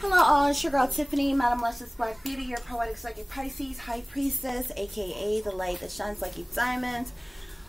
Hello all, it's your girl Tiffany, Madam Luscious Black Beauty, your poetic psychic Pisces, High Priestess, aka the light that shines like a diamond,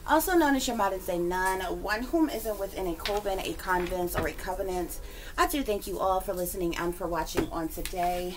also known as your modern day nun, one whom isn't within a coven, a convent, or a covenant. I do thank you all for listening and for watching on today.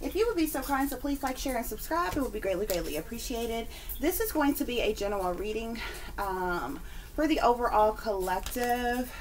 If you would be so kind, so please like, share, and subscribe. It would be greatly, greatly appreciated. This is going to be a general reading um, for the overall collective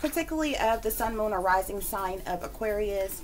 particularly of the sun, moon, or rising sign of Aquarius.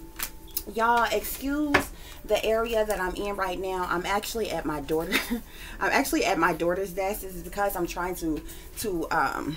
Y'all, excuse the area that I'm in right now. I'm actually at my daughter. I'm actually at my daughter's desk. This is because I'm trying to to um,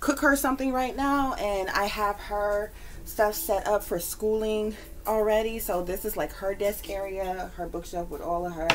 cook her something right now, and I have her stuff set up for schooling already. So this is like her desk area, her bookshelf with all of her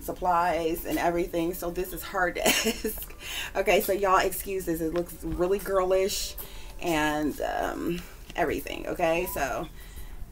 supplies and everything. So this is her desk. okay, so y'all excuse this. It looks really girlish and um, everything. Okay, so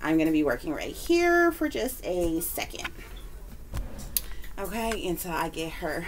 I'm going to be working right here for just a second. Okay, until I get her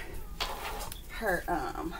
her um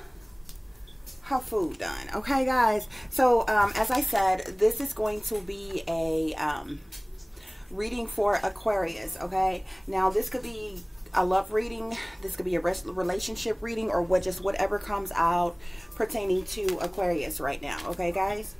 her food done. Okay, guys. So um, as I said, this is going to be a um, reading for Aquarius. Okay, now this could be a love reading this could be a relationship reading or what just whatever comes out pertaining to aquarius right now okay guys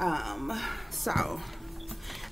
um so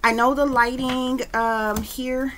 i know the lighting um here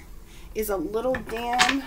is a little dim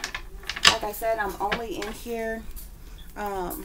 like i said i'm only in here um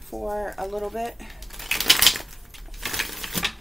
for a little bit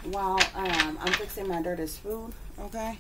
while um, I'm fixing my daughter's food, okay?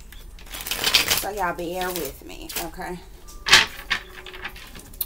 So y'all bear with me, okay?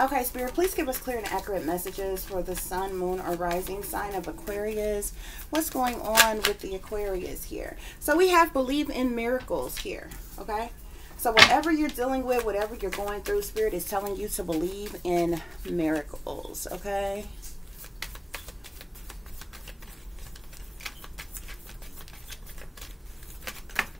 Okay, Spirit, please give us clear and accurate messages for the sun, moon, or rising sign of Aquarius. What's going on with the Aquarius here? So we have believe in miracles here, okay? So whatever you're dealing with, whatever you're going through, Spirit is telling you to believe in miracles, okay?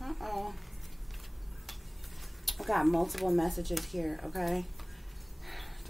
Uh-oh. I got multiple messages here, okay?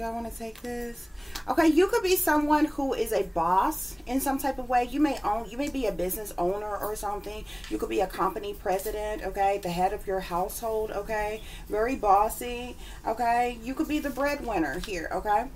Do I want to take this? Okay, you could be someone who is a boss in some type of way. You may own, you may be a business owner or something. You could be a company president, okay? The head of your household, okay? Very bossy, okay? You could be the breadwinner here, okay?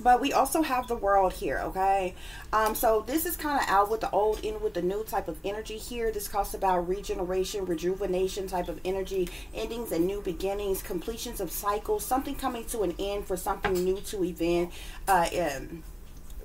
But we also have the world here okay? Um so this is kind of out with the old in with the new type of energy here. This talks about regeneration rejuvenation type of energy endings and new beginnings completions of cycles something coming to an end for something new to event uh um,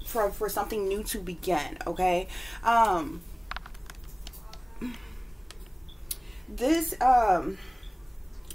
for for something new to begin okay? Um this um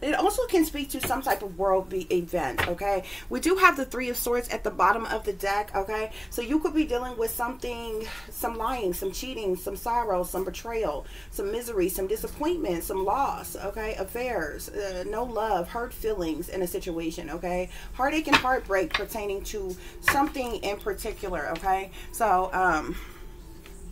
it also can speak to some type of world event, okay? We do have the Three of Swords at the bottom of the deck, okay? So you could be dealing with something, some lying, some cheating, some sorrow, some betrayal, some misery, some disappointment, some loss, okay? Affairs, uh, no love, hurt feelings in a situation, okay? Heartache and heartbreak pertaining to something in particular, okay? So, um,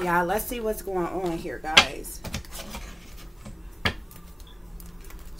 yeah, let's see what's going on here, guys.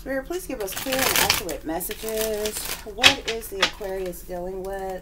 Spirit, please give us clear and accurate messages. What is the Aquarius dealing with?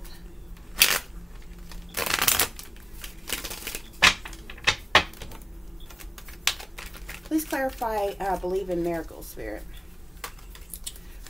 Please clarify, uh, believe in miracles, Spirit.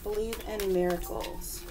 Believe in miracles.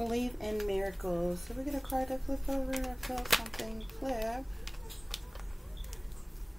Believe in miracles. Did we get a card that flip over? I felt something flip.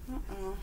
Uh-uh.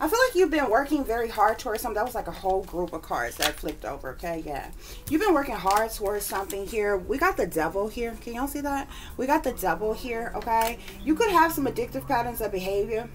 I feel like you've been working very hard towards something. That was like a whole group of cards that flipped over, okay? Yeah. You've been working hard towards something here. We got the devil here. Can y'all see that? We got the devil here, okay? You could have some addictive patterns of behavior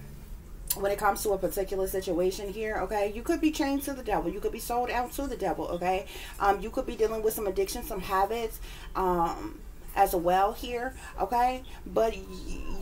when it comes to a particular situation here okay? You could be chained to the devil. You could be sold out to the devil okay? Um you could be dealing with some addiction some habits um as well here okay? But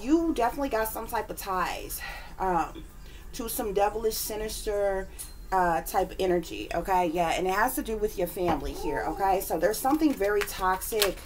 you definitely got some type of ties um to some devilish sinister uh, type energy okay? Yeah and it has to do with your family here okay? So there's something very toxic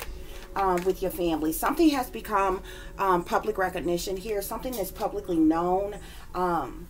um, with your family. Something has become um, public recognition here. Something that's publicly known. Um,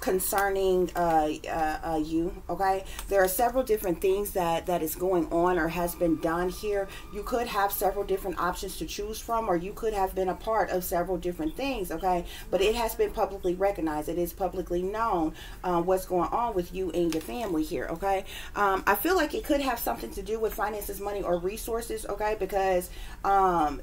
concerning uh, uh, uh, you okay? There are several different things that that is going on or has been done here. You could have several different options to choose from or you could have been a part of several different things okay? But it has been publicly recognized. It is publicly known uh, what's going on with you and your family here okay? Um, I feel like it could have something to do with finances money or resources okay? Because um,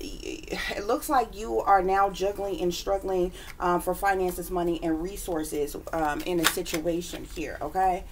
it looks like you are now juggling and struggling um, for finances money and resources um, in a situation here, okay?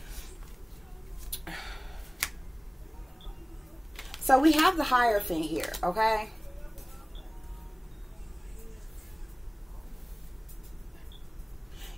So we have the Hierophant here, okay?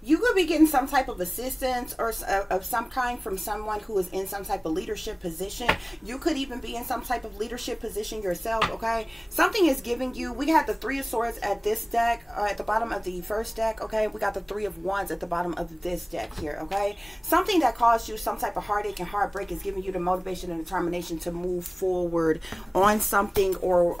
You could be getting some type of assistance or uh, of some kind from someone who is in some type of leadership position. You could even be in some type of leadership position yourself, okay? Something is giving you, we had the Three of Swords at this deck, uh, at the bottom of the first deck, okay? We got the Three of Wands at the bottom of this deck here, okay? Something that caused you some type of heartache and heartbreak is giving you the motivation and determination to move forward on something or,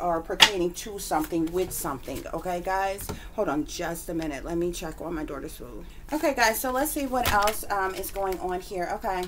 or pertaining to something with something, okay, guys? Hold on just a minute. Let me check on my daughter's food. Okay, guys, so let's see what else um, is going on here. Okay.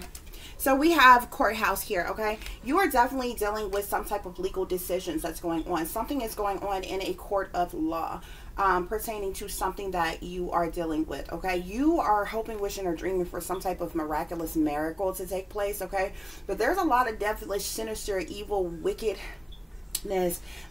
So we have courthouse here, okay? You are definitely dealing with some type of legal decisions that's going on. Something is going on in a court of law um, pertaining to something that you are dealing with, okay? You are hoping, wishing, or dreaming for some type of miraculous miracle to take place, okay? But there's a lot of devilish, sinister, evil, wicked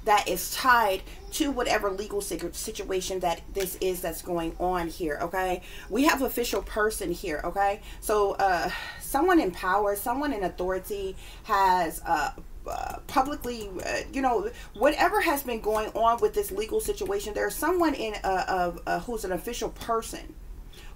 that is tied to whatever legal situation that this is that's going on here okay we have official person here okay so uh someone in power someone in authority has uh uh, publicly, uh, you know, whatever has been going on with this legal situation, there's someone in uh, uh, who's an official person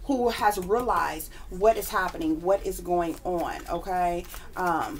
who has realized what is happening, what is going on. Okay, um,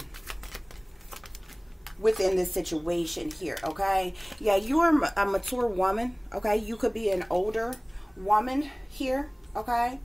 within this situation here, okay? Yeah, you are a mature woman, okay? You could be an older woman here, okay?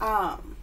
Um,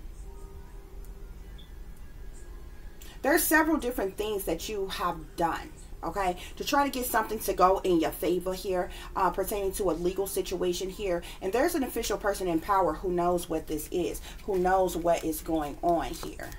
there's several different things that you have done okay to try to get something to go in your favor here uh, pertaining to a legal situation here and there's an official person in power who knows what this is who knows what is going on here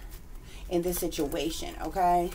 in this situation okay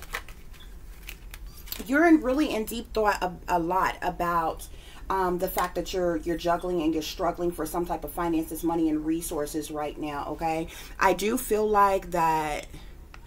you're in really in deep thought a, a lot about um, the fact that you're you're juggling and you're struggling for some type of finances, money, and resources right now. Okay, I do feel like that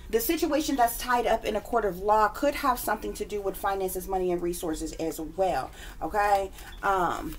the situation that's tied up in a court of law could have something to do with finances, money, and resources as well. Okay, um,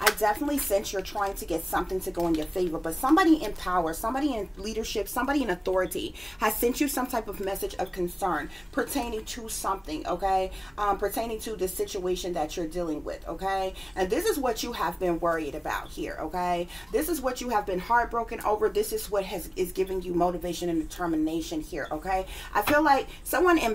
I definitely sense you're trying to get something to go in your favor, but somebody in power, somebody in leadership, somebody in authority has sent you some type of message of concern pertaining to something, okay? Um, pertaining to the situation that you're dealing with, okay? And this is what you have been worried about here, okay? This is what you have been heartbroken over. This is what has is giving you motivation and determination here, okay? I feel like someone in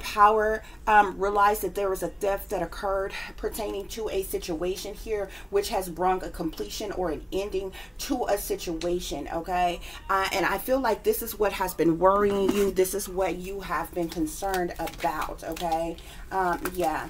power um, realized that there was a death that occurred pertaining to a situation here, which has brought a completion or an ending to a situation, okay? Uh, and I feel like this is what has been worrying you. This is what you have been concerned about, okay? Um, yeah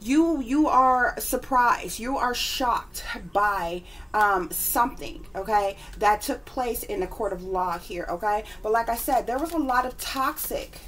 you you are surprised you are shocked by um, something okay that took place in the court of law here okay but like i said there was a lot of toxic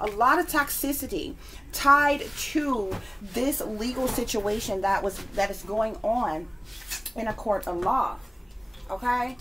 a lot of toxicity tied to this legal situation that was that is going on in a court of law okay?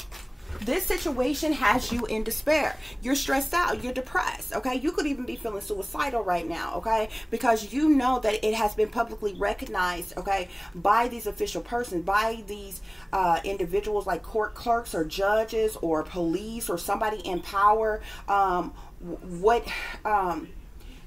This situation has you in despair. You're stressed out. You're depressed okay? You could even be feeling suicidal right now okay? Because you know that it has been publicly recognized okay by these official persons by these uh, individuals like court clerks or judges or police or somebody in power um, what um,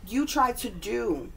you try to do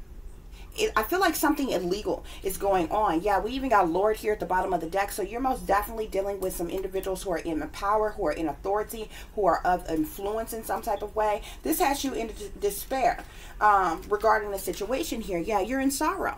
it, I feel like something illegal is going on. Yeah, we even got Lord here at the bottom of the deck. So you're most definitely dealing with some individuals who are in power, who are in authority, who are of influence in some type of way. This has you in despair um, regarding the situation here. Yeah, you're in sorrow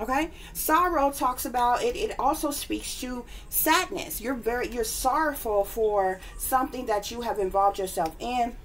okay sorrow talks about it it also speaks to sadness you're very you're sorrowful for something that you have involved yourself in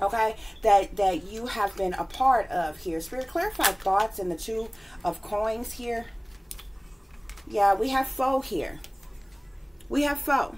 okay that that you have been a part of here spirit clarify thoughts in the two of coins here yeah we have foe here we have foe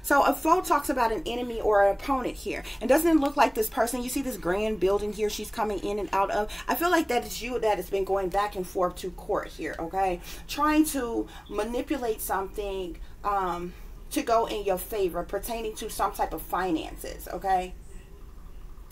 So a foe talks about an enemy or an opponent here. And doesn't it look like this person, you see this grand building here she's coming in and out of? I feel like that is you that has been going back and forth to court here, okay? Trying to manipulate something um, to go in your favor pertaining to some type of finances, okay?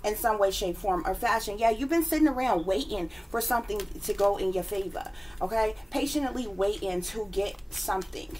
In some way, shape, form, or fashion. Yeah, you've been sitting around waiting for something to go in your favor. Okay? Patiently waiting to get something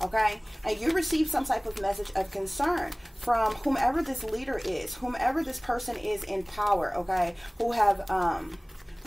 okay and you receive some type of message of concern from whomever this leader is whomever this person is in power okay who have um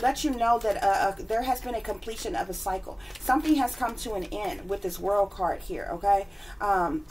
let you know that uh, uh, there has been a completion of a cycle something has come to an end with this world card here okay um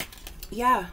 yeah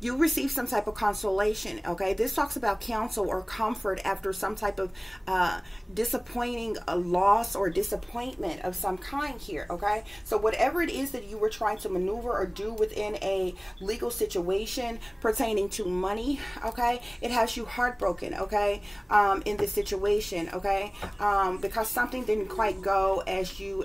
you receive some type of consolation okay? This talks about counsel or comfort after some type of uh, disappointing uh, loss or disappointment of some kind here okay? So whatever it is that you were trying to maneuver or do within a legal situation pertaining to money okay? It has you heartbroken okay? Um, in this situation okay? Um, because something didn't quite go as you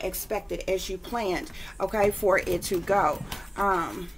expected as you planned okay for it to go. Um,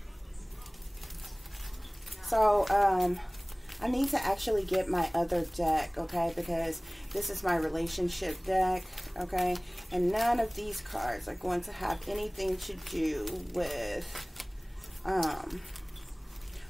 so, um, I need to actually get my other deck, okay? Because this is my relationship deck, okay? And none of these cards are going to have anything to do with, um,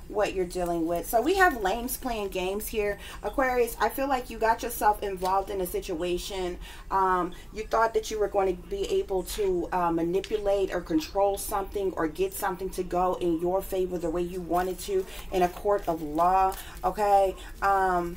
what you're dealing with. So we have lames playing games here. Aquarius, I feel like you got yourself involved in a situation. Um, you thought that you were going to be able to uh, manipulate or control something or get something to go in your favor the way you wanted to in a court of law. Okay. Um,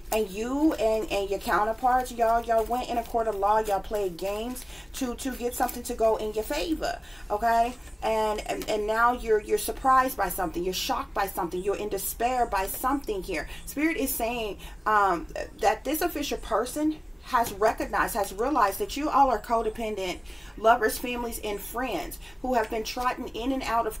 and you and, and your counterparts, y'all, y'all went in a court of law, y'all played games to to get something to go in your favor, okay? And, and and now you're you're surprised by something, you're shocked by something, you're in despair by something here. Spirit is saying um, that this official person has recognized, has realized that you all are codependent lovers, families, and friends who have been trotting in and out of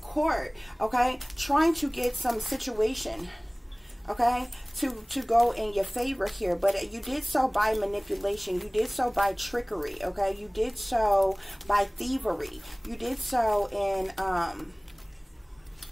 court, okay, trying to get some situation okay to to go in your favor here. But you did so by manipulation. You did so by trickery okay? You did so by thievery. You did so in um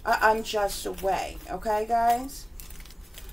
an unjust way okay guys?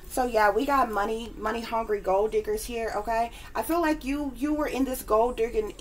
So yeah we got money money hungry gold diggers here okay? I feel like you you were in this gold digging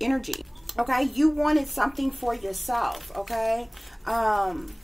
energy okay? You wanted something for yourself okay? Um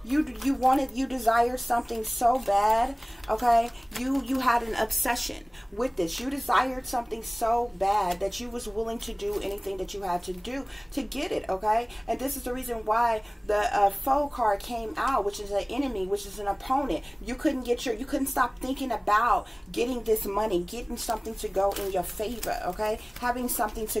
you you wanted you desired something so bad okay? You you had an obsession with this. You desired something so bad that you was willing to do anything that you had to do to get it okay? And this is the reason why the uh, foe card came out which is an enemy which is an opponent. You couldn't get your you couldn't stop thinking about getting this money getting something to go in your favor okay? Having something to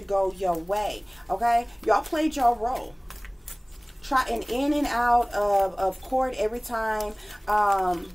go your way okay? Y'all played your role trotting in and out of, of court every time um,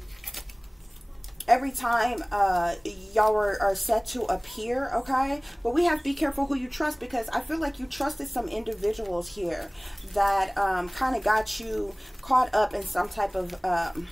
every time uh, y'all are, are set to appear, okay? But we have to be careful who you trust because I feel like you trusted some individuals here that um, kind of got you caught up in some type of... Um,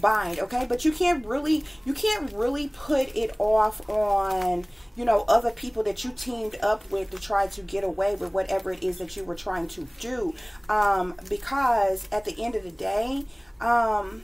bind okay? But you can't really you can't really put it off on you know other people that you teamed up with to try to get away with whatever it is that you were trying to do. Um because at the end of the day um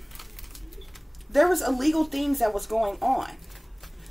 there was illegal things that was going on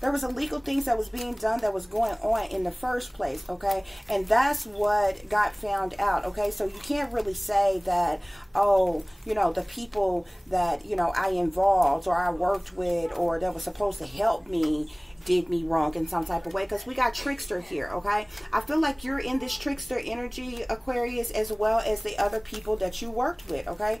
there was illegal things that was being done that was going on in the first place okay? And that's what got found out okay? So you can't really say that oh you know the people that you know i involved or i worked with or that was supposed to help me did me wrong in some type of way because we got trickster here okay? I feel like you're in this trickster energy aquarius as well as the other people that you worked with okay?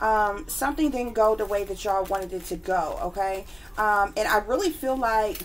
Um something didn't go the way that y'all wanted it to go okay? Um and i really feel like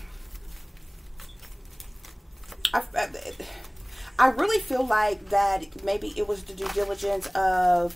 I, I really feel like that maybe it was the due diligence of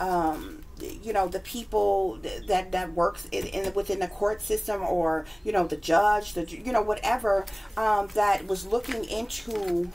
um, you know the people that that works in, in, within the court system or you know the judge the you know whatever um, that was looking into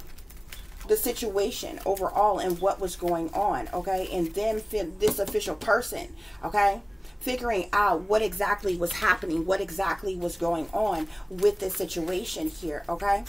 the situation overall and what was going on okay? And then this official person okay? Figuring out what exactly was happening what exactly was going on with this situation here okay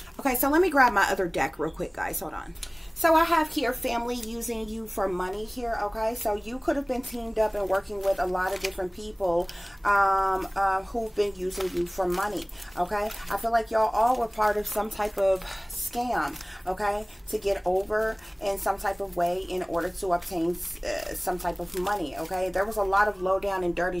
Okay, so let me grab my other deck real quick, guys. Hold on. So I have here family using you for money here, okay? So you could have been teamed up and working with a lot of different people um, uh, who've been using you for money, okay? I feel like y'all all were part of some type of scam, okay, to get over in some type of way in order to obtain uh, some type of money, okay? There was a lot of low down and dirty,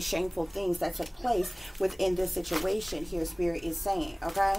shameful things that took place within this situation here, Spirit is saying, okay?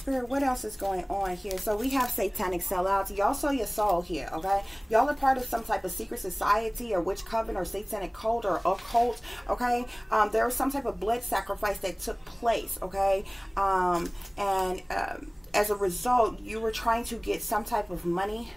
Spirit, what else is going on here? So we have satanic sellouts. Y'all saw your soul here, okay? Y'all are part of some type of secret society or witch coven or satanic cult or occult, okay? Um, there was some type of blood sacrifice that took place, okay? Um, and um, as a result, you were trying to get some type of money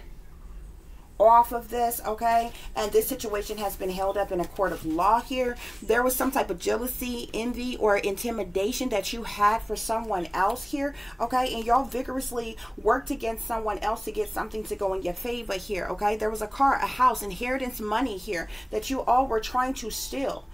off of this okay? And this situation has been held up in a court of law here. There was some type of jealousy envy or intimidation that you had for someone else here okay? And y'all vigorously worked against someone else to get something to go in your favor here okay? There was a car a house inheritance money here that you all were trying to steal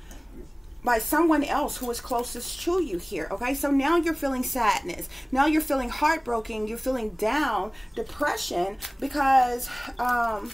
by someone else who is closest to you here okay? So now you're feeling sadness. Now you're feeling heartbroken. You're feeling down depression because um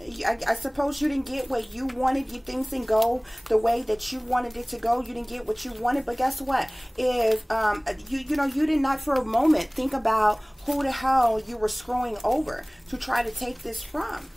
I, I, suppose you didn't get what you wanted. Your things didn't go the way that you wanted it to go. You didn't get what you wanted. But guess what? If um you you know you did not for a moment think about who the hell you were screwing over to try to take this from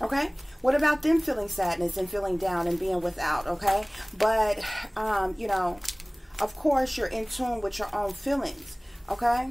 okay what about them feeling sadness and feeling down and being without okay but um you know of course you're in tune with your own feelings okay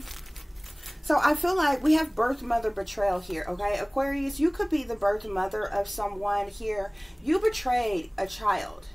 so I feel like we have birth mother betrayal here, okay? Aquarius, you could be the birth mother of someone here. You betrayed a child,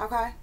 okay?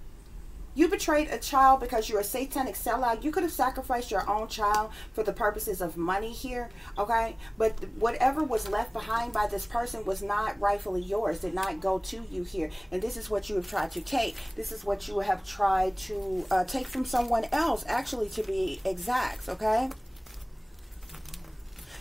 You betrayed a child because you're a satanic sellout. You could have sacrificed your own child for the purposes of money here, okay? But whatever was left behind by this person was not rightfully yours, did not go to you here. And this is what you have tried to take. This is what you have tried to uh, take from someone else, actually, to be exact, okay?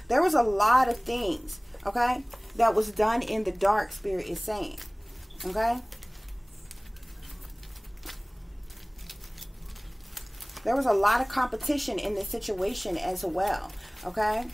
There was a lot of things, okay, that was done in the dark, Spirit is saying, okay? There was a lot of competition in this situation as well. Okay.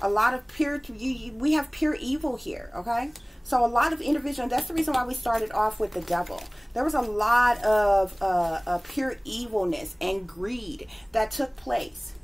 A lot of pure, you, you, we have pure evil here. Okay. So a lot of individual, that's the reason why we started off with the devil. There was a lot of uh, uh, pure evilness and greed that took place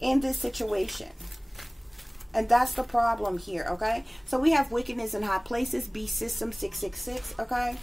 in this situation. And that's the problem here, okay? So we have wickedness in high places, B system 666, okay?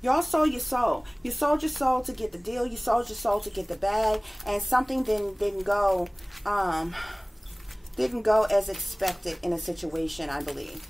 Y'all sold your soul. You sold your soul to get the deal. You sold your soul to get the bag. And something didn't, didn't go, um, didn't go as expected in a situation, I believe.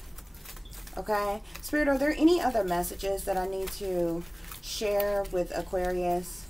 Okay? Spirit, are there any other messages that I need to share with Aquarius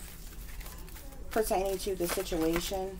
pertaining to the situation?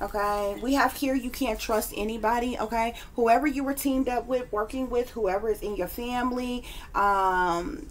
Okay? We have here you can't trust anybody okay? Whoever you were teamed up with working with whoever is in your family um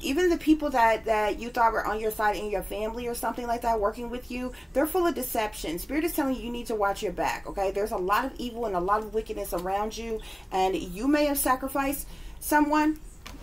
even the people that that you thought were on your side in your family or something like that working with you they're full of deception. Spirit is telling you you need to watch your back okay? There's a lot of evil and a lot of wickedness around you and you may have sacrificed someone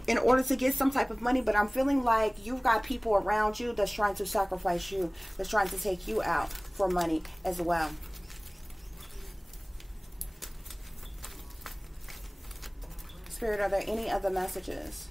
in order to get some type of money but i'm feeling like you've got people around you that's trying to sacrifice you that's trying to take you out for money as well. Spirit are there any other messages?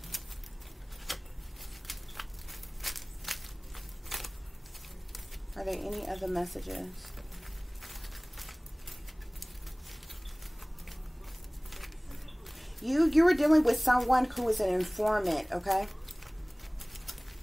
Are there any other messages You you were dealing with someone who is an informant, okay?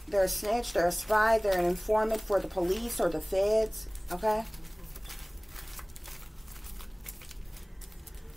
They're a snitch, they're a spy, they're an informant for the police or the feds, okay?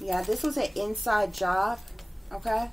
Yeah, this was an inside job, okay?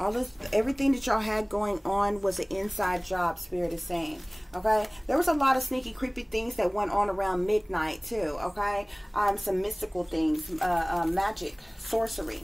All this everything that y'all had going on was an inside job spirit is saying okay there was a lot of sneaky creepy things that went on around midnight too okay um some mystical things uh, uh magic sorcery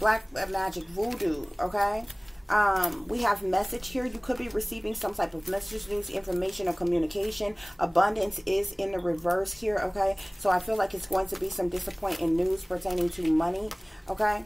black uh, magic voodoo okay um, we have message here. You could be receiving some type of message, news, information, or communication. Abundance is in the reverse here, okay? So I feel like it's going to be some disappointing news pertaining to money, okay?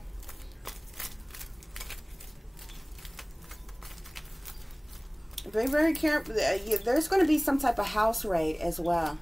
Very, very careful. Uh, there's going to be some type of house raid as well.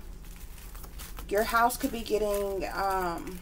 Your house could be getting um,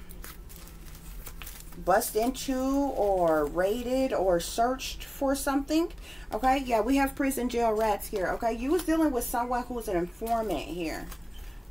bust into or raided or searched for something. Okay, yeah, we have prison jail rats here. Okay, you was dealing with someone who was an informant here.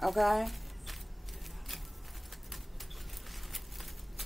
Okay.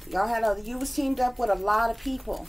Y'all had a, you was teamed up with a lot of people.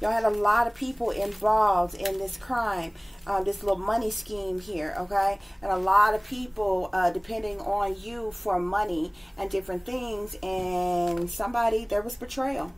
Y'all had a lot of people involved in this crime, um, this little money scheme here, okay? And a lot of people uh, depending on you for money and different things. And somebody, there was betrayal.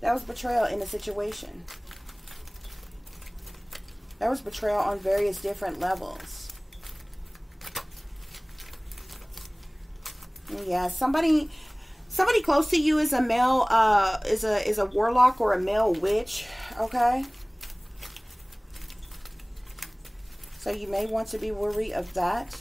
That was betrayal in the situation. There was betrayal on various different levels. Yeah, somebody somebody close to you is a male uh is a is a warlock or a male witch okay? So you may want to be wary of that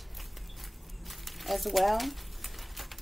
as well.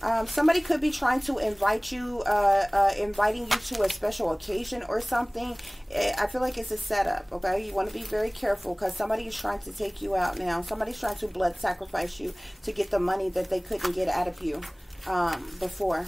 Um, somebody could be trying to invite you uh, uh, inviting you to a special occasion or something. Eh, I feel like it's a setup okay? You want to be very careful because somebody is trying to take you out now. Somebody's trying to blood sacrifice you to get the money that they couldn't get out of you um, before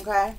Okay.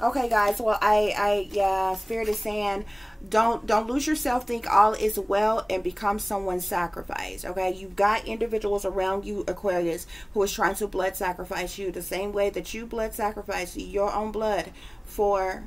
Okay, guys. Well, I, I, yeah, Spirit is saying, don't, don't lose yourself. Think all is well and become someone's sacrifice. Okay. You've got individuals around you, Aquarius, who is trying to blood sacrifice you the same way that you blood sacrifice your own blood for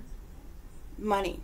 money.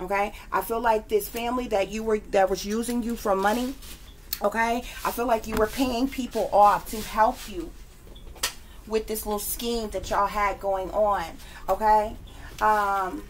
Okay. I feel like this family that you were, that was using you for money. Okay. I feel like you were paying people off to help you with this little scheme that y'all had going on. Okay? Um,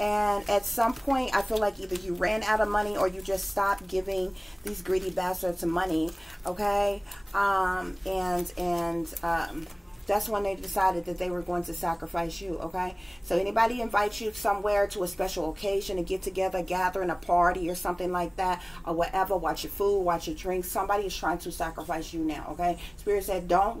and at some point, I feel like either you ran out of money or you just stopped giving these greedy bastards money. Okay? Um, and, and, um, that's when they decided that they were going to sacrifice you, okay? So anybody invites you somewhere to a special occasion, to get together, gathering a party or something like that, or whatever, watch your food, watch your drinks, somebody is trying to sacrifice you now, okay? Spirit said, don't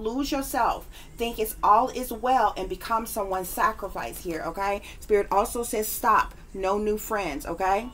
lose yourself. Think it's all is well and become someone's sacrifice here, okay? Spirit also says, stop. No new friends, okay?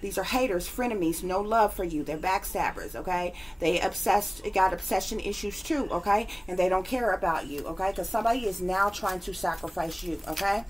These are haters, frenemies, no love for you. They're backstabbers, okay? They obsessed, got obsession issues too, okay? And they don't care about you, okay? Because somebody is now trying to sacrifice you, okay?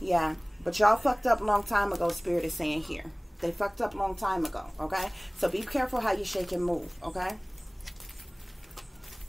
Yeah, but y'all fucked up a long time ago, Spirit is saying here. They fucked up a long time ago, okay? So be careful how you shake and move, okay?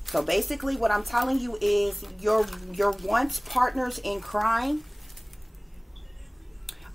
So basically what I'm telling you is your your once partners in crime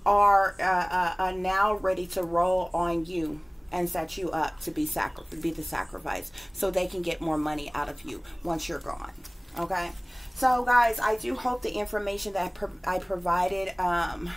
are uh, uh, now ready to roll on you and set you up to be sacri- be the sacrifice so they can get more money out of you once you're gone okay so guys i do hope the information that pro i provided um,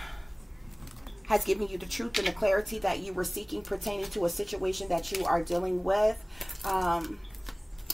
has given you the truth and the clarity that you were seeking pertaining to a situation that you are dealing with um,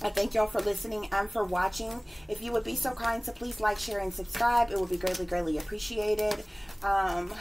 I thank y'all for listening and for watching. If you would be so kind to please like, share, and subscribe, it would be greatly, greatly appreciated. Um,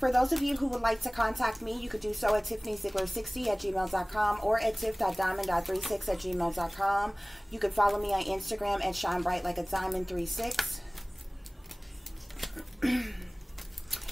for those of you who would like to contact me, you could do so at tiffanyziegler60 at gmail.com or at tiff.diamond.36 at gmail.com. You can follow me on Instagram at shinebrightlikeadiamond36.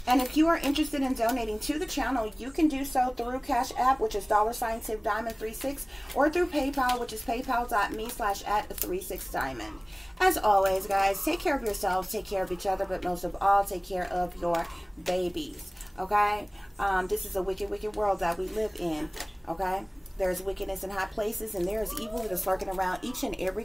And if you are interested in donating to the channel, you can do so through Cash App, which is dollar sign tiff diamond 36, or through PayPal, which is paypal.me slash at 36 diamond. As always, guys, take care of yourselves, take care of each other, but most of all, take care of your babies. Okay? Um, this is a wicked, wicked world that we live in. Okay? There's wickedness in high places, and there is evil that is lurking around each and every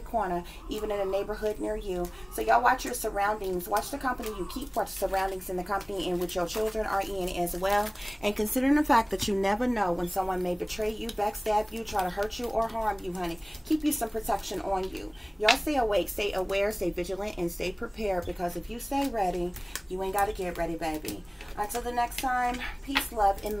corner, even in a neighborhood near you. So y'all watch your surroundings. Watch the company you keep. Watch the surroundings in the company in which your children are in as well. And considering the fact that you never know when someone may betray you, backstab you, try to hurt you, or harm you, honey. Keep you some protection on you. Y'all stay awake, stay aware, stay vigilant, and stay prepared because if you stay ready, you ain't got to get ready, baby. Until the next time, peace, love, and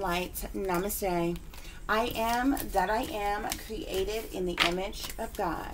light. Namaste. I am that I am created in the image of God.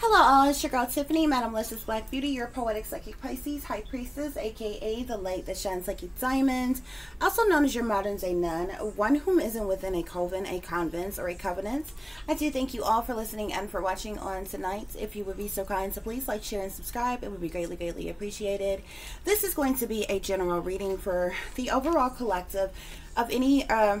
Hello all, it's your girl Tiffany, Madam Luscious Black Beauty, your poetic psychic Pisces, High Priestess, aka the light that shines like a diamond, also known as your modern day nun, one whom isn't within a coven, a convent, or a covenant. I do thank you all for listening and for watching on tonight. If you would be so kind to please like, share, and subscribe, it would be greatly, greatly appreciated. This is going to be a general reading for the overall collective of any, uh,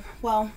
well,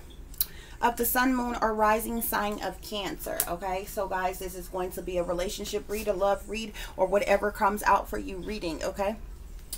of the sun, moon, or rising sign of Cancer. Okay, so guys, this is going to be a relationship read, a love read, or whatever comes out for you reading. Okay,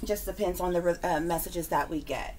just depends on the uh, messages that we get.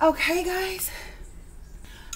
Okay, guys.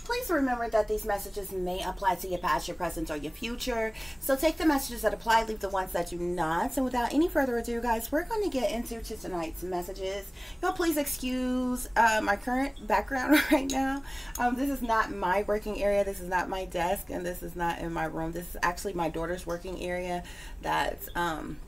Please remember that these messages may apply to your past, your present, or your future. So take the messages that apply, leave the ones that do not. And without any further ado, guys, we're going to get into tonight's messages. Y'all, please excuse uh, my current background right now. Um, this is not my working area. This is not my desk, and this is not in my room. This is actually my daughter's working area. That's um,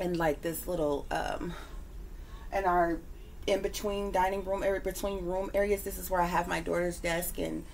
in like this little um, in our in between dining room area, between room areas. This is where I have my daughter's desk and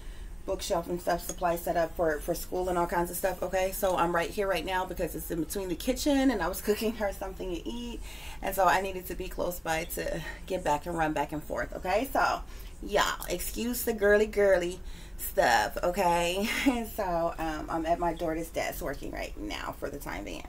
bookshelf and stuff, supply set up for, for school and all kinds of stuff. Okay, so I'm right here right now because it's in between the kitchen and I was cooking her something to eat. And so I needed to be close by to get back and run back and forth. Okay, so y'all, excuse the girly girly stuff. Okay, and so um, I'm at my daughter's desk working right now for the time being.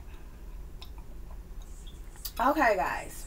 Okay, guys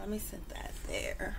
let me set that there.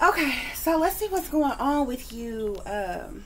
Okay, so let's see what's going on with you, um,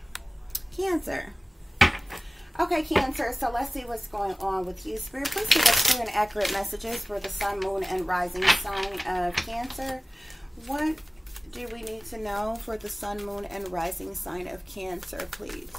Cancer. Okay, Cancer, so let's see what's going on with you. Spirit, please give us clear and accurate messages for the sun, moon, and rising sign of Cancer. What do we need to know for the sun, moon, and rising sign of Cancer, please?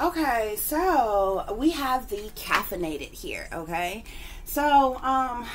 Okay, so we have the caffeinated here, okay? So, um,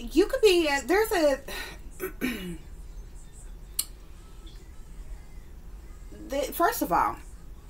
you could be uh, there's a the, first of all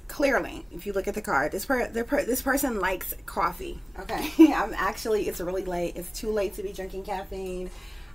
clearly if you look at the card this per, per this person likes coffee okay? I'm actually it's really late it's too late to be drinking caffeine.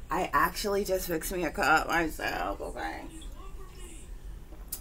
I actually just fixed me a cup myself okay?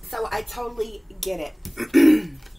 So i totally get it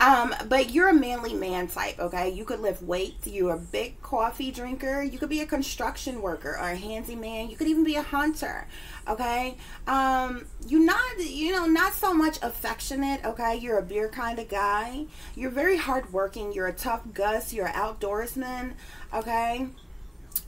Um, but you're a manly man type, okay? You could lift weights. You're a big coffee drinker. You could be a construction worker or a handyman. You could even be a hunter, okay? Um, you're not, you know, not so much affectionate, okay? You're a beer kind of guy. You're very hardworking. You're a tough Gus. You're an outdoorsman, okay?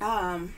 Um,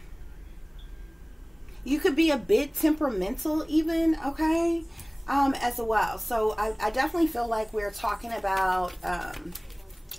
you could be a bit temperamental even, okay? Um, as well. So I, I, definitely feel like we're talking about um,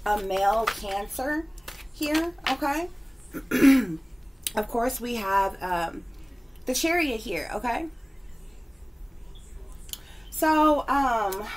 a male cancer here, okay? of course, we have um, the chariot here, okay? So, um,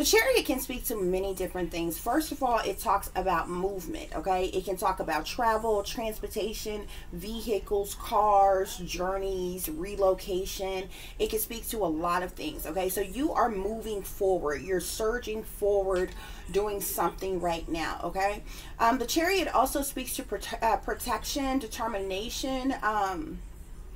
the chariot can speak to many different things. First of all, it talks about movement, okay? It can talk about travel, transportation, vehicles, cars, journeys, relocation. It can speak to a lot of things, okay? So you are moving forward. You're surging forward, doing something right now, okay? Um, the chariot also speaks to prote uh, protection, determination, um,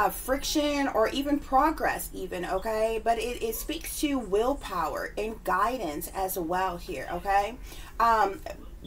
uh, friction or even progress even okay? But it, it speaks to willpower and guidance as well here okay? Um,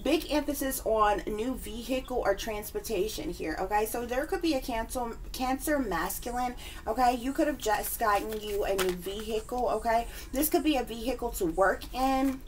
big emphasis on new vehicle or transportation here okay? So there could be a cancer cancer masculine okay? You could have just gotten you a new vehicle okay? This could be a vehicle to work in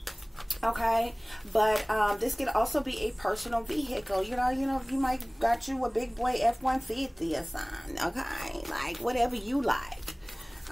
okay? But um, this could also be a personal vehicle. You know you know you might got you a big boy f-150 or something. Okay? Like whatever you like.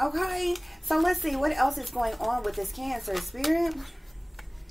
Okay? So let's see what else is going on with this cancer spirit.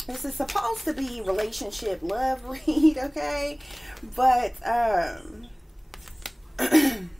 This is supposed to be relationship love read okay? But um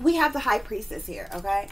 we have the high priestess here okay?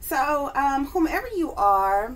So um whomever you are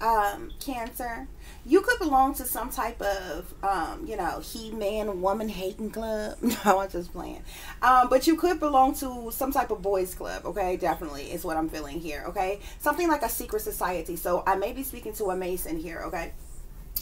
um cancer you could belong to some type of, um, you know, he man woman hating club. No, I'm just playing. Um, but you could belong to some type of boys club. Okay, definitely is what I'm feeling here. Okay, something like a secret society. So I may be speaking to a Mason here. Okay.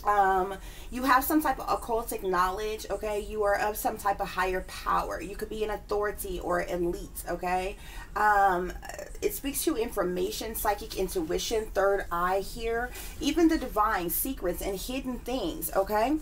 um you have some type of occultic knowledge okay you are of some type of higher power you could be an authority or elite okay um it speaks to information psychic intuition third eye here even the divine secrets and hidden things okay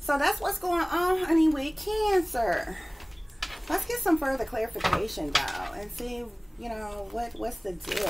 so that's what's going on honey with cancer let's get some further clarification though and see you know what what's the deal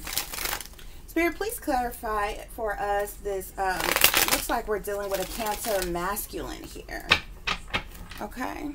Spirit, please clarify for us this. Um, looks like we're dealing with a Cancer masculine here. Okay.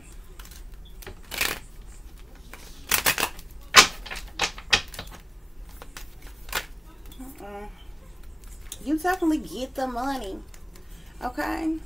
You definitely get the money. Okay?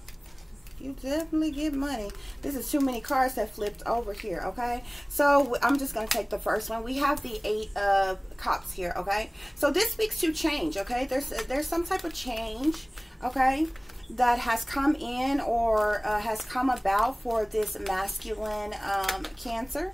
You definitely get money. This is too many cards that flipped over here okay? So i'm just going to take the first one. We have the eight of cups here okay? So this speaks to change okay? There's there's some type of change okay that has come in or uh, has come about for this masculine um, cancer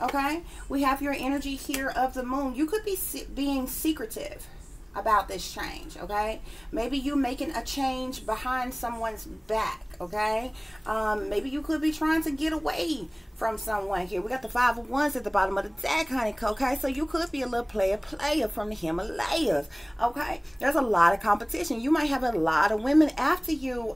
okay? We have your energy here of the moon. You could be being secretive about this change okay? Maybe you making a change behind someone's back okay? Um maybe you could be trying to get away from someone here. We got the five of wands at the bottom of the deck honey okay? So you could be a little player player from the himalayas okay? There's a lot of competition. You might have a lot of women after you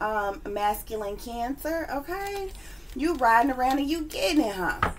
um masculine cancer okay? You riding around and you getting it huh?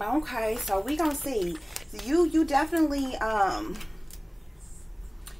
Okay so we gonna see. You you definitely um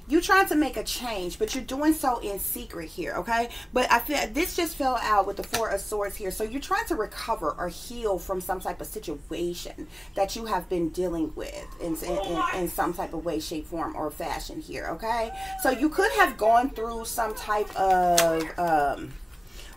you trying to make a change but you're doing so in secret here okay? But i feel this just fell out with the four of swords here. So you're trying to recover or heal from some type of situation that you have been dealing with in, in, in some type of way shape form or fashion here okay? So you could have gone through some type of um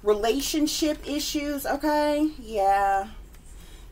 relationship issues okay? Yeah.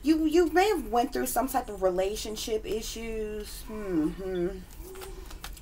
You you may have went through some type of relationship issues. Hmm, hmm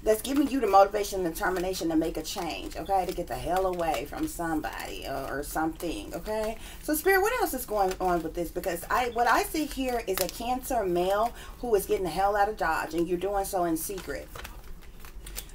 that's giving you the motivation and determination to make a change, okay? To get the hell away from somebody or, or, something, okay? So spirit, what else is going on with this? Because I what I see here is a cancer male who is getting the hell out of Dodge and you're doing so in secret.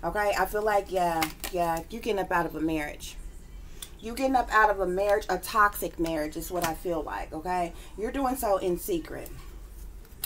Okay, I feel like, yeah, yeah, you're getting up out of a marriage. You're getting up out of a marriage, a toxic marriage is what I feel like, okay? You're doing so in secret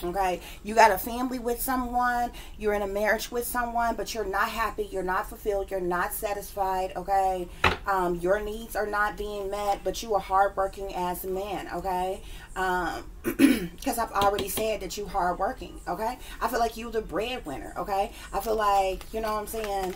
okay? You got a family with someone you're in a marriage with someone but you're not happy you're not fulfilled you're not satisfied okay? Um, your needs are not being met but you are hardworking as a man okay? Um because i've already said that you hardworking okay? I feel like you the breadwinner okay? I feel like you know what i'm saying?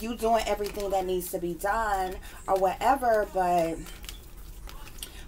You doing everything that needs to be done or whatever but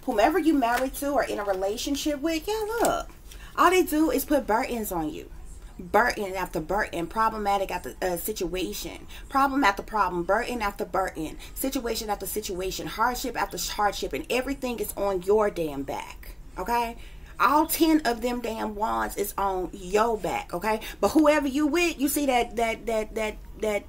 whomever you married to or in a relationship with yeah look all they do is put burdens on you. Burden after burden, problematic after uh, situation, problem after problem, burden after burden, situation after situation, hardship after hardship, and everything is on your damn back. Okay? all 10 of them damn wands is on your back okay but whoever you with you see that that that that that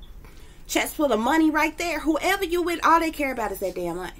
chest full of money right there whoever you with all they care about is that damn money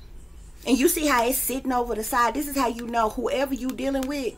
and you see how it's sitting over the side this is how you know whoever you dealing with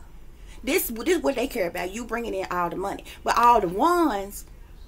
this, this is what they care about. You bringing in all the money. But all the ones,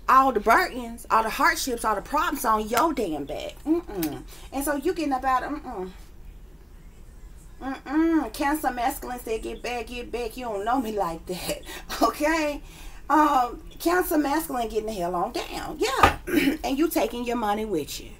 all the burdens, all the hardships, all the problems on your damn back. Mm-mm. And so you getting about, mm-mm. Mm-mm. Cancer masculine said, get back, get back. You don't know me like that. Okay? Um, Cancer masculine getting the hell on down. Yeah. and you taking your money with you.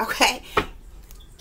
Okay?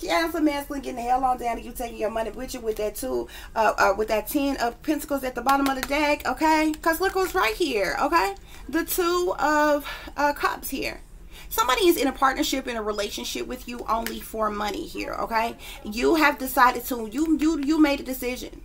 Cancer masculine getting the hell on down and you taking your money with you with that two, uh, uh, with that 10 of pentacles at the bottom of the deck, okay? Because look what's right here, okay? The two of uh, cups here. Somebody is in a partnership, in a relationship with you only for money here, okay? You have decided to, you, you, you made a decision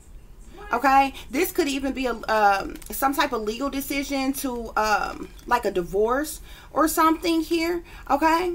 okay this could even be a um, some type of legal decision to um, like a divorce or something here okay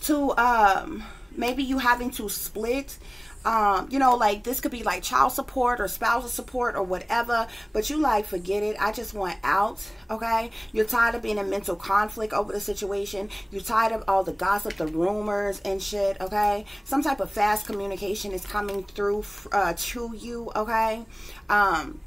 to um maybe you having to split um, you know, like this could be like child support or spousal support or whatever, but you like forget it. I just want out. Okay, you're tired of being in mental conflict over the situation. You're tired of all the gossip, the rumors and shit. Okay, some type of fast communication is coming through uh, to you. Okay, um,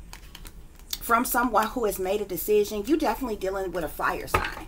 from someone who has made a decision. You definitely dealing with a fire sign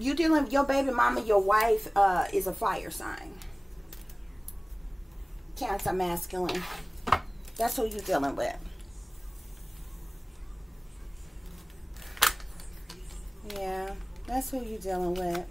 You dealing with your baby mama, your wife uh, is a fire sign. Cancer masculine. That's who you dealing with. Yeah, that's who you dealing with.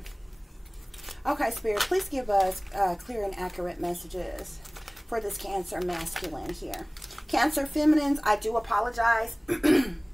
Okay, Spirit, please give us uh, clear and accurate messages for this Cancer masculine here. Cancer feminines, I do apologize.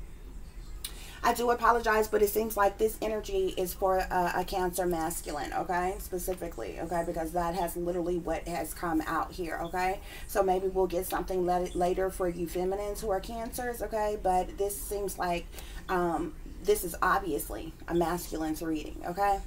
I do apologize, but it seems like this energy is for a, a, Cancer masculine, okay? Specifically, okay? Because that has literally what has come out here, okay? So maybe we'll get something later for you feminines who are Cancers, okay? But this seems like um, this is obviously a masculine's reading, okay?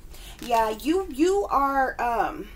Yeah, you you are um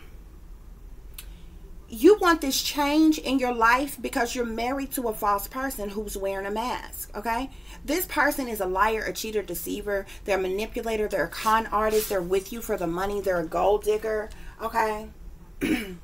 you want this change in your life because you're married to a false person who's wearing a mask, okay? This person is a liar, a cheater, deceiver. They're a manipulator, they're a con artist, they're with you for the money, they're a gold digger, okay? and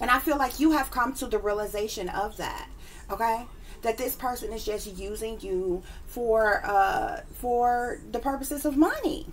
I feel like you have come to the realization of that, okay? that this person is just using you for uh for the purposes of money.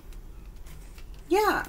Yeah.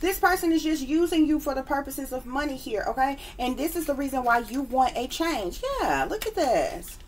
This person is just using you for the purposes of money here, okay? And this is the reason why you want a change. Yeah, look at this.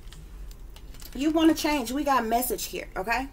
You want to change. We got a message here, okay?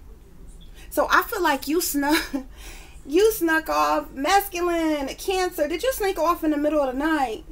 So I feel like you snuck you snuck off masculine cancer. Did you sneak off in the middle of the night?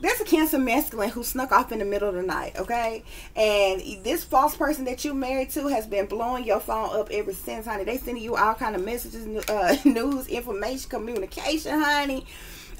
there's a cancer masculine who snuck off in the middle of the night okay and this false person that you married to has been blowing your phone up ever since honey they sending you all kind of messages uh, news information communication honey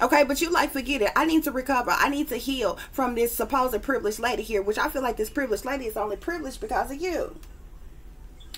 okay but you like forget it. I need to recover. I need to heal from this supposed privileged lady here which i feel like this privileged lady is only privileged because of you.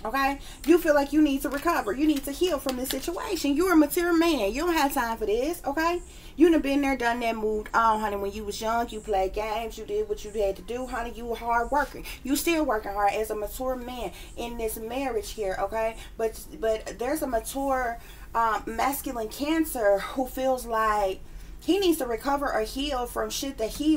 Okay? You feel like you need to recover. You need to heal from this situation. You're a mature man. You don't have time for this okay? You done been there done that moved on honey. When you was young you played games. You did what you had to do honey. You were hard working. You still working hard as a mature man in this marriage here okay? But but there's a mature um, masculine cancer who feels like he needs to recover or heal from shit that he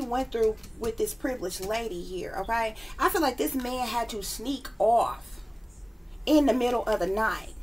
went through with this privileged lady here okay i feel like this man had to sneak off in the middle of the night.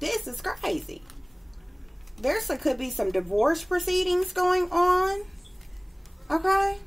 This is crazy. There's a could be some divorce proceedings going on. Okay.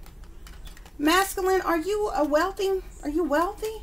Masculine, are you a wealthy? Are you wealthy?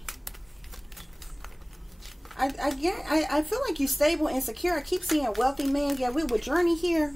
I I get I, I feel like you're stable and secure. I keep seeing wealthy man. Yeah, we would journey here.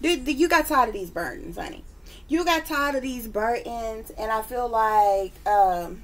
Dude, you got tired of these burdens, honey. You got tired of these burdens, and I feel like um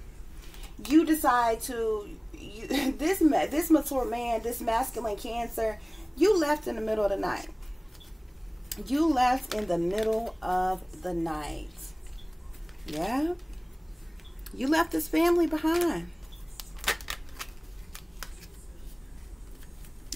you decide to you, this this mature man, this masculine cancer, you left in the middle of the night. You left in the middle of the night. Yeah. You left this family behind.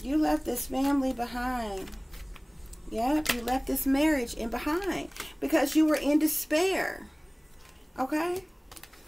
You left this family behind. Yeah, you left this marriage in behind because you were in despair. Okay?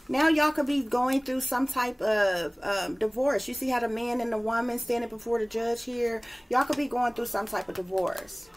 now y'all could be going through some type of um, divorce. You see how the man and the woman standing before the judge here? Y'all could be going through some type of divorce.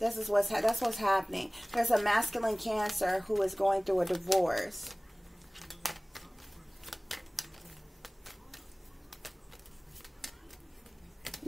This is what's that's what's happening. There's a masculine cancer who is going through a divorce.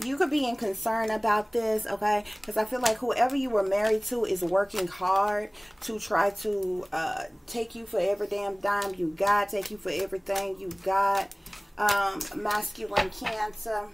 You could be in concern about this, okay? Because I feel like whoever you were married to is working hard to try to uh, take you for every damn dime you got, take you for everything you got. Um, masculine cancer.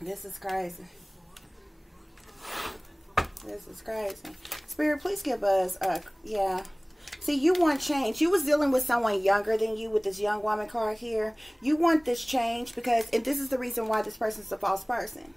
This is crazy. This is crazy. Spirit, please give us, uh, yeah, See, you want change. You was dealing with someone younger than you with this young woman card here. You want this change because, and this is the reason why this person's a false person.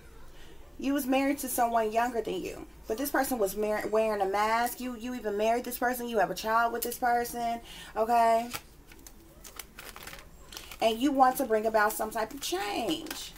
You was married to someone younger than you, but this person was wearing a mask. You you even married this person. You have a child with this person, okay? And you want to bring about some type of change.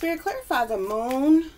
Spirit, clarify the moon.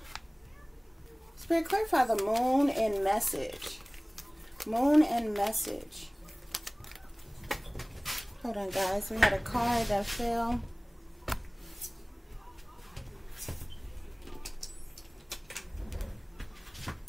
Spirit, clarify the moon and message. Moon and message. Hold on, guys. We had a card that fell.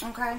Okay.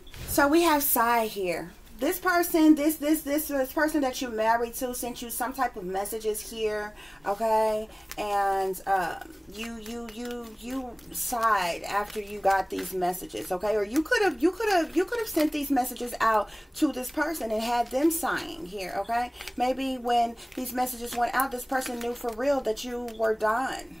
So we have side here this person, this this this this person that you're married to sent you some type of messages here, okay? And uh, you you you you sighed after you got these messages, okay? Or you could have you could have you could have sent these messages out to this person and had them sign here, okay? Maybe when these messages went out, this person knew for real that you were done,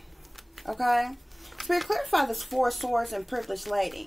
okay? Spirit, clarify this Four Swords and Privileged Lady.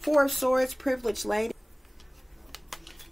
Four of Swords, Privileged Lady.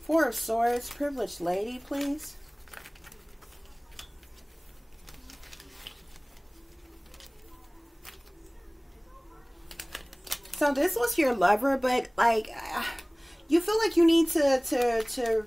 Four of Swords, privileged lady, please. So this was your lover, but like, you feel like you need to, to, to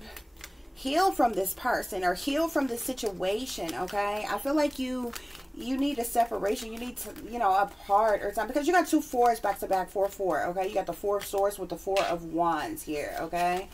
heal from this person or heal from this situation, okay? I feel like you, you need a separation. You need to, you know, apart or something. Because you got two fours back to back, four, four, okay? You got the four of swords with the four of wands here, okay?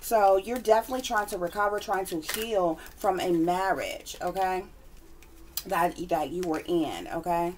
So you're definitely trying to recover, trying to heal from a marriage, okay? That, that you were in, okay?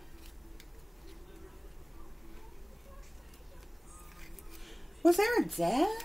Was there a death?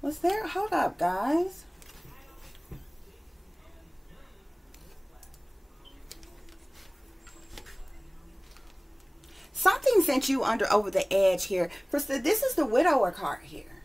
Was there? Hold up, guys. Something sent you under over the edge here. First, this is the widower card here.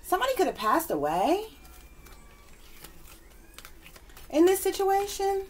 Somebody could have passed away in this situation.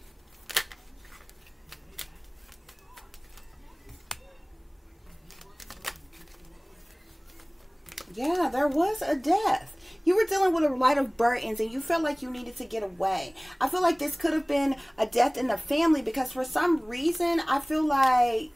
Yeah, there was a death you were dealing with a lot of burdens and you felt like you needed to get away. I feel like this could have been a death in the family because for some reason I feel like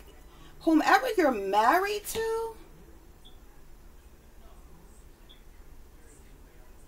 whomever you're married to,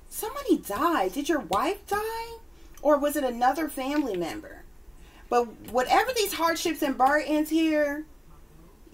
somebody died. Did your wife die? Or was it another family member? But whatever these hardships and burdens here,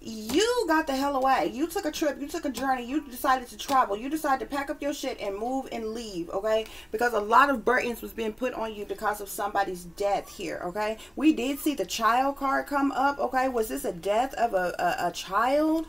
you got the hell away. You took a trip, you took a journey, you decided to travel, you decided to pack up your shit and move and leave, okay? Because a lot of burdens was being put on you because of somebody's death here, okay? We did see the child card come up, okay? Was this a death of a, a, a child?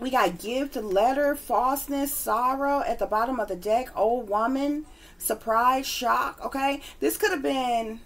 We got gift, letter, falseness, sorrow at the bottom of the deck, old woman, surprise, shock, okay? This could have been,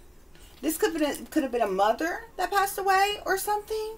this could have been, could have been a mother that passed away or something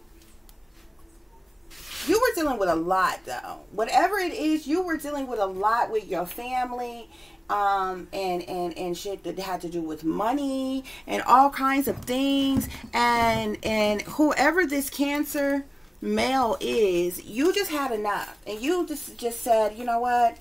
you were dealing with a lot though. Whatever it is you were dealing with a lot with your family um and and and shit that had to do with money and all kinds of things. And and whoever this cancer male is you just had enough. And you just just said you know what?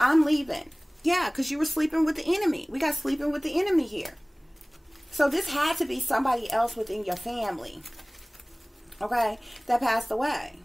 I'm leaving. Yeah because you were sleeping with the enemy. We got sleeping with the enemy here. So this had to be somebody else within your family okay that passed away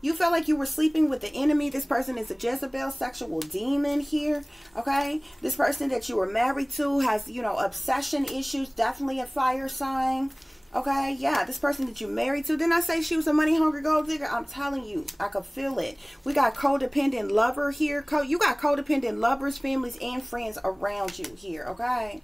you felt like you were sleeping with the enemy. This person is a Jezebel sexual demon here. Okay. This person that you were married to has, you know, obsession issues. Definitely a fire sign. Okay, yeah, this person that you married to, didn't I say she was a money hungry gold digger? I'm telling you, I could feel it. We got codependent lover here. Co you got codependent lovers, families, and friends around you here, okay?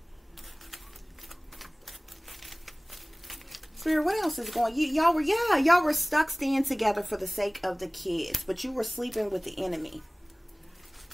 Spirit, what else is going? Y'all were, yeah, y'all were stuck staying together for the sake of the kids, but you were sleeping with the enemy.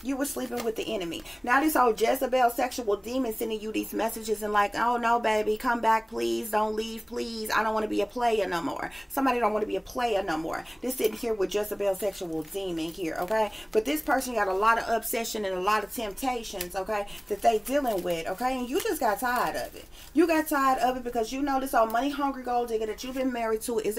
You were sleeping with the enemy. Now this old Jezebel sexual demon sending you these messages and like, oh no, baby, come back, please. Don't leave, please. I don't want to be a player no more. Somebody don't want to be a player no more. This sitting here with Jezebel sexual demon here, okay? But this person got a lot of obsession and a lot of temptations, okay, that they dealing with, okay? And you just got tired of it. You got tired of it because you know this old money hungry gold digger that you've been married to is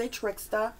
a trickster.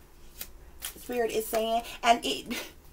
Spirit is saying, and it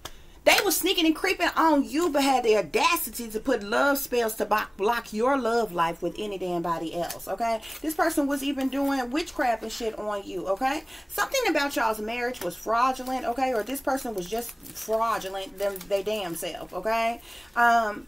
they were sneaking and creeping on you, but had the audacity to put love spells to block, your love life with any damn body else, okay? This person was even doing witchcraft and shit on you, okay? Something about y'all's marriage was fraudulent, okay? Or this person was just fraudulent them they damn self, okay? Um,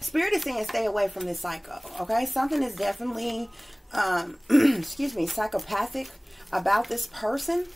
Spirit is saying stay away from this psycho, okay? Something is definitely, um, excuse me, psychopathic about this person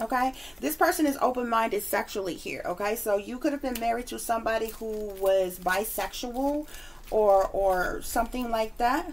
okay this person is open-minded sexually here okay so you could have been married to somebody who was bisexual or or something like that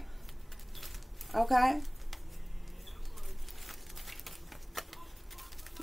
Okay?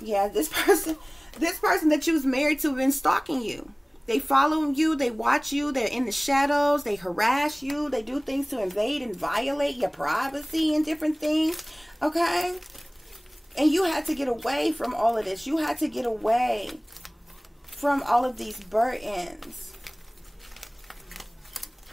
Yeah, this person, this person that you was married to been stalking you. They follow you, they watch you, they're in the shadows, they harass you, they do things to invade and violate your privacy and different things. Okay? And you had to get away from all of this. You had to get away from all of these burdens.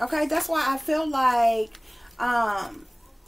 Okay, that's why I feel like um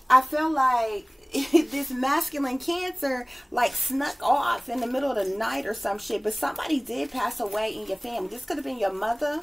I feel like this masculine cancer like snuck off in the middle of the night or some shit. But somebody did pass away in your family. This could have been your mother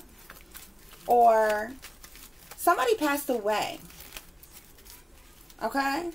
or somebody passed away. Okay?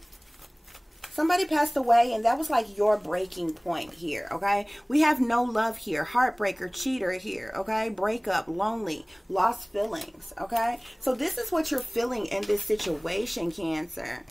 Somebody passed away and that was like your breaking point here, okay? We have no love here. Heartbreaker, cheater here, okay? Breakup, lonely, lost feelings, okay? So this is what you're feeling in this situation, Cancer.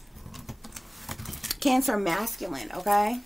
Cancer masculine, okay?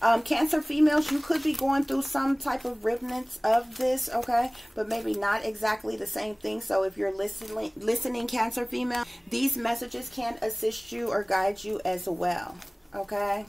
Um, cancer females, you could be going through some type of remnants of this, okay? But maybe not exactly the same thing. So if you're listening, listening, Cancer female, these messages can assist you or guide you as well, okay?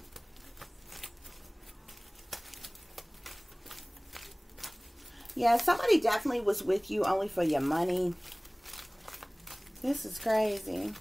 Yeah, somebody definitely was with you only for your money. This is crazy.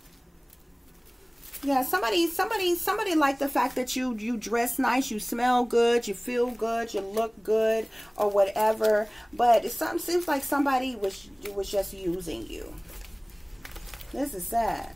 Yeah, somebody, somebody, somebody like the fact that you you dress nice, you smell good, you feel good, you look good, or whatever. But it some seems like somebody was was just using you. This is sad.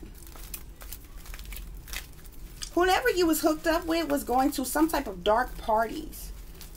Whoever you was hooked up with was going to some type of dark parties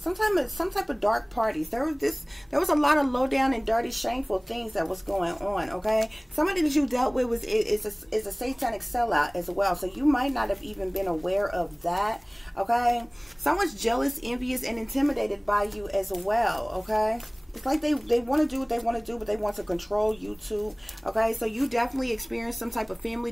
some type of some type of dark parties. There was this there was a lot of low down and dirty, shameful things that was going on. Okay, somebody that you dealt with was is a, is a satanic sellout as well. So you might not have even been aware of that. Okay, someone's jealous, envious, and intimidated by you as well. Okay. It's like they, they want to do what they want to do, but they want to control you too. Okay, so you definitely experience some type of family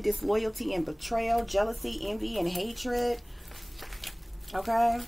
disloyalty and betrayal, jealousy, envy, and hatred. Okay.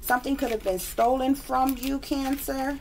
Something could have been stolen from you, Cancer.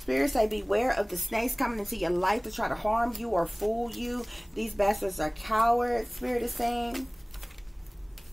Spirit say beware of the snakes coming into your life to try to harm you or fool you. These bastards are cowards, Spirit is saying.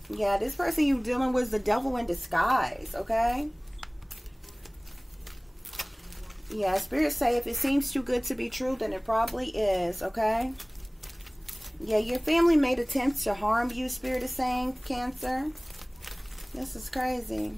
Yeah, this person you're dealing with is the devil in disguise, okay? Yeah, Spirit say if it seems too good to be true, then it probably is, okay? Yeah, your family made attempts to harm you, Spirit is saying, Cancer. This is crazy.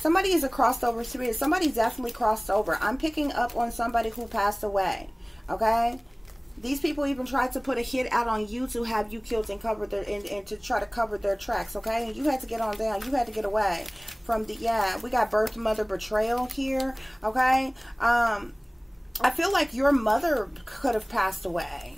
Somebody is a crossover spirit. Somebody definitely crossed over. I'm picking up on somebody who passed away. Okay? These people even tried to put a hit out on you to have you killed and covered their and, and to try to cover their tracks, okay? And you had to get on down. You had to get away from the yeah, we got birth mother betrayal here, okay? Um I feel like your mother could have passed away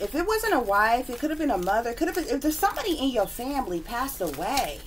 if it wasn't a wife, it could have been a mother. It Could have been if there's somebody in your family passed away,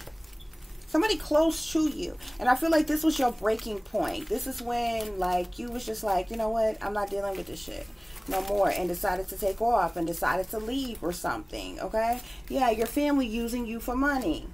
somebody close to you. And I feel like this was your breaking point. This is when like you was just like, you know what, I'm not dealing with this shit no more, and decided to take off and decided to leave or something. Okay, yeah, your family using you for money.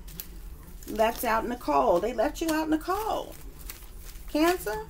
Left out in the cold. They left you out in the cold. Cancer.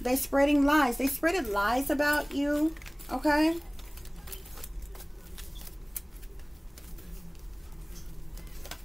They spreading lies. They spreaded lies about you. Okay?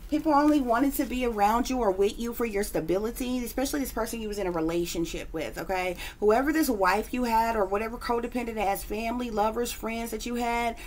People only wanted to be around you or with you for your stability, especially this person you was in a relationship with, okay? Whoever this wife you had or whatever codependent as family, lovers, friends that you had,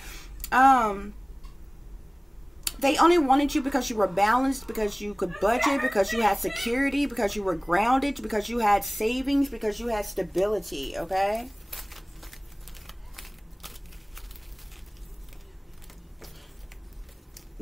um, they only wanted you because you were balanced, because you could budget, because you had security, because you were grounded, because you had savings, because you had stability, okay?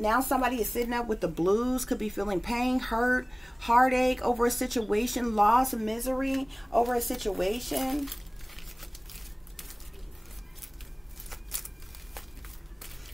Now somebody is sitting up with the blues, could be feeling pain, hurt, heartache over a situation, loss, misery over a situation.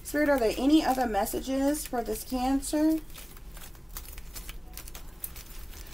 Spirit, are there any other messages for this Cancer?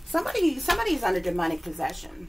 Somebody, somebody is under demonic possession.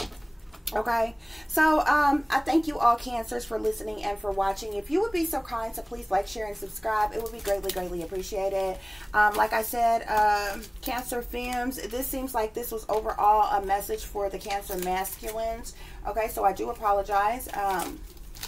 Okay, so um, I thank you all cancers for listening and for watching. If you would be so kind to please like, share, and subscribe, it would be greatly, greatly appreciated. Um, like I said, um, Cancer Femmes, this seems like this was overall a message for the Cancer masculines. Okay, so I do apologize. Um,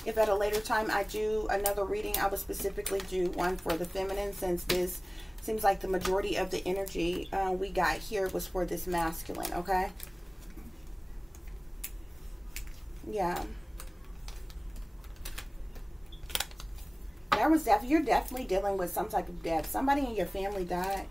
if at a later time I do another reading, I would specifically do one for the feminine since this seems like the majority of the energy uh, we got here was for this masculine, okay? Yeah. That was definitely, you're definitely dealing with some type of death. Somebody in your family died.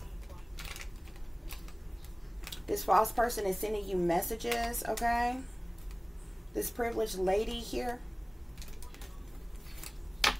This false person is sending you messages, okay? This privileged lady here.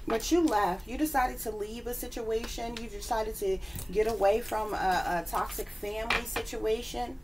But you left. You decided to leave a situation. You decided to get away from a, a toxic family situation.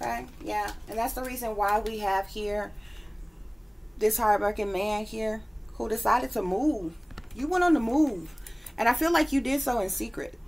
Okay, yeah. And that's the reason why we have here this hardworking man here who decided to move. You went on the move. And I feel like you did so in secret.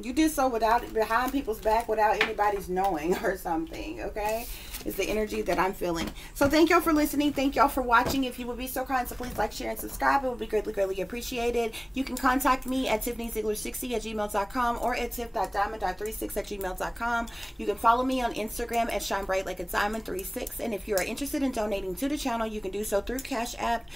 You did so without behind people's back without anybody's knowing or something, okay? Is the energy that I'm feeling. So thank y'all for listening. Thank y'all for watching. If you would be so kind, so please like, share, and subscribe. It would be greatly, greatly appreciated. You can contact me at tiffanyziegler60 at gmail.com or at tiff.diamond.36 at gmail.com. You can follow me on Instagram at shine bright like a diamond36. And if you are interested in donating to the channel, you can do so through Cash App,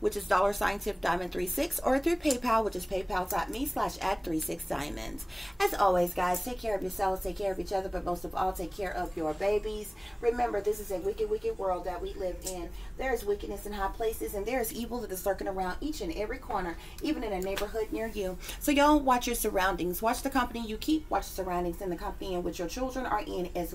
which is dollar sign tiff diamond36, or through PayPal, which is paypal.me slash at 36 diamonds. As always, guys, take care of yourselves, take care of each other, but most of all, take care of your babies. Remember, this is a wicked, wicked world that we live in. There is wickedness in high places, and there is evil that is lurking around each and every corner, even in a neighborhood near you. So, y'all, watch your surroundings. Watch the company you keep. Watch the surroundings in the company in which your children are in as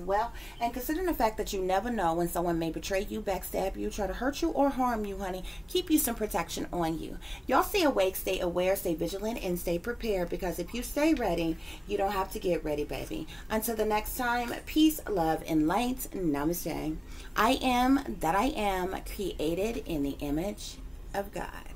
well. And considering the fact that you never know when someone may betray you, backstab you, try to hurt you, or harm you, honey, keep you some protection on you. Y'all stay awake, stay aware, stay vigilant, and stay prepared because if you stay ready, you don't have to get ready, baby. Until the next time, peace, love, and light. Namaste. I am that I am created in the image of God.